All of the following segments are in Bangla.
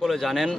সকলে জানেন,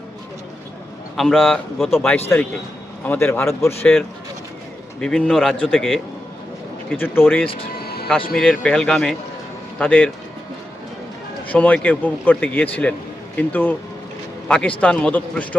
আমরা গত বাইশ তারিখে আমাদের ভারতবর্ষের বিভিন্ন রাজ্য থেকে কিছু ট্যুরিস্ট কাশ্মীরের পেহেলগামে তাদের সময়কে উপভোগ করতে গিয়েছিলেন। কিন্তু পাকিস্তান মদতপৃষ্ট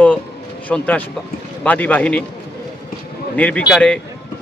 সন্ত্রাসবাদী বাহিনী নির্বিকারে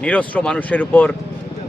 নিরস্ত্র মানুষের উপর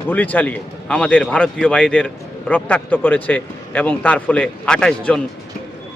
গুলি চালিয়ে আমাদের ভারতীয় ভাইদের রক্তাক্ত করেছে এবং তার ফলে আঠাশ জন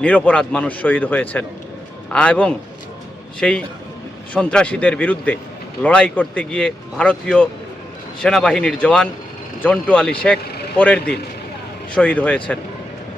নিরপরাধ মানুষ শহীদ হয়েছেন। এবং সেই সন্ত্রাসীদের বিরুদ্ধে লড়াই করতে গিয়ে ভারতীয় সেনাবাহিনীর জওয়ান জন্টু আলী শেখ পরের দিন শহীদ হয়েছেন।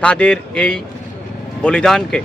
তাদের এই বলিদানকে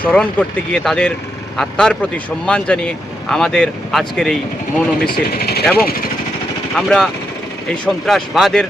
স্মরণ করতে গিয়ে তাদের আত্মার প্রতি সম্মান জানিয়ে আমাদের আজকের এই মৌন মিছিল এবং আমরা এই সন্ত্রাসবাদের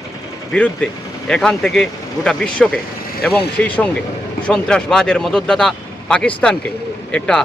বিরুদ্ধে এখান থেকে গোটা বিশ্বকে এবং সেই সঙ্গে সন্ত্রাসবাদের মদতদাতা পাকিস্তানকে একটা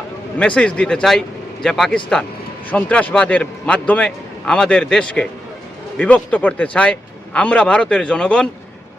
মেসেজ দিতে চাই যে পাকিস্তান সন্ত্রাসবাদের মাধ্যমে আমাদের দেশকে বিভক্ত করতে চায়। আমরা ভারতের জনগণ,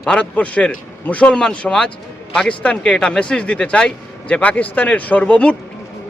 ভারতবর্ষের মুসলমান সমাজ পাকিস্তানকে এটা মেসেজ দিতে চাই যে পাকিস্তানের সর্বমোট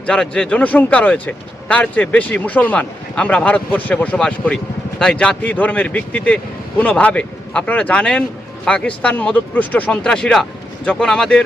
যারা যে জনসংখ্যা রয়েছে, তার চেয়ে বেশি মুসলমান আমরা ভারতবর্ষে বসবাস করি। তাই জাতি ধর্মের ভিত্তিতে কোনোভাবে, আপনারা জানেন, পাকিস্তান মদতপুষ্ট সন্ত্রাসীরা যখন আমাদের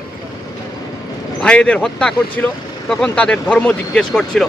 ভাইদের হত্যা করছিল, তখন তাদের ধর্ম জিজ্ঞেস করছিল।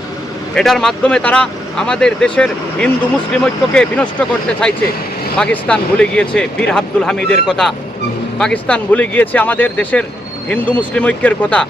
এটার মাধ্যমে তারা আমাদের দেশের হিন্দু মুসলিম ঐক্যকে বিনষ্ট করতে চাইছে। পাকিস্তান ভুলে গিয়েছে বীর আব্দুল হামিদের কথা। পাকিস্তান ভুলে গিয়েছে আমাদের দেশের হিন্দু মুসলিম ঐক্যের কথা।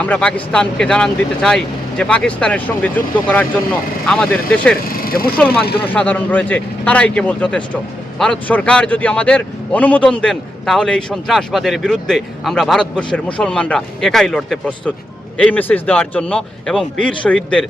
আমরা পাকিস্তানকে জানান দিতে চাই যে পাকিস্তানের সঙ্গে যুদ্ধ করার জন্য আমাদের দেশের যে মুসলমান জনসাধারণ রয়েছে, তারাই কেবল যথেষ্ট। ভারত সরকার যদি আমাদের অনুমোদন দেন, তাহলে এই সন্ত্রাসবাদের বিরুদ্ধে আমরা ভারতবর্ষের মুসলমানরা একাই লড়তে প্রস্তুত। এই মেসেজ দেওয়ার জন্য এবং বীর শহীদদের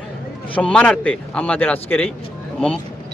সম্মানার্থে আমাদের আজকের এই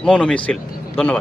মৌন মিছিল। ধন্যবাদ।